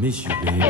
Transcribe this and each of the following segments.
miss you baby.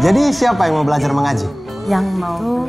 Jadi siapa yang mau belajar mengaji? Yang mau.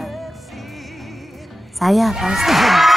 Saya pasti.